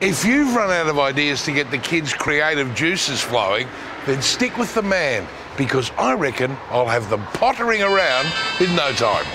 If you've run out of ideas to get the kids' creative juices flowing, then stick with the man because I reckon I'll have them pottering around in no time.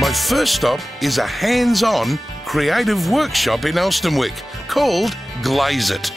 My first stop is a hands on creative workshop in Elsternwick called Glaze It.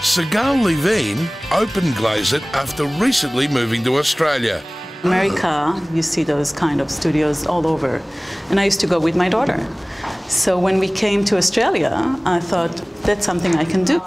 Sigal Levine opened Glaze It after recently moving to Australia. America, you see those kind of studios all over. And I used to go with my daughter. So when we came to Australia, I thought that's something I can do.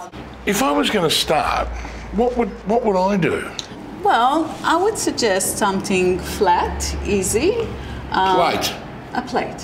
If I was going to start, what would what would I do? Well, I would suggest something flat, easy. Um, plate. A plate.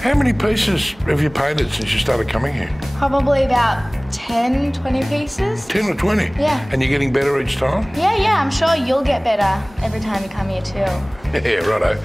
How many pieces have you painted since you started coming here? Probably about 10, 20 pieces. 10 or 20? Yeah. And you're getting better each time? Yeah, yeah, I'm sure you'll get better every time you come here too. Yeah, righto.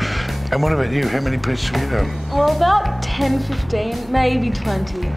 And what about you? How many pieces have you done? Well, about 10, 15, maybe 20.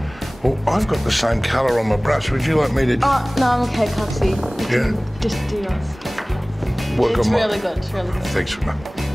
Well, I've got the same colour on my brush. Would you like me to... Oh, no, I'm okay, Coxy. Yeah? Just do yours. Work it's on really good, it's really good. Thanks for that.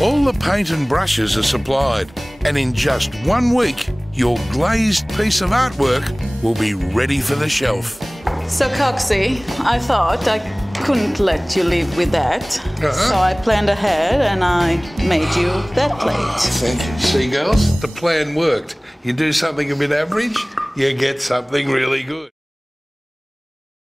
All the paint and brushes are supplied, and in just one week, your glazed piece of artwork will be ready for the shelf. So, Coxy, I thought I couldn't let you live with that. Uh-huh. So I planned ahead and I made you that plate. Oh, thank you. See, girls, the plan worked. You do something a bit average, you get something really good.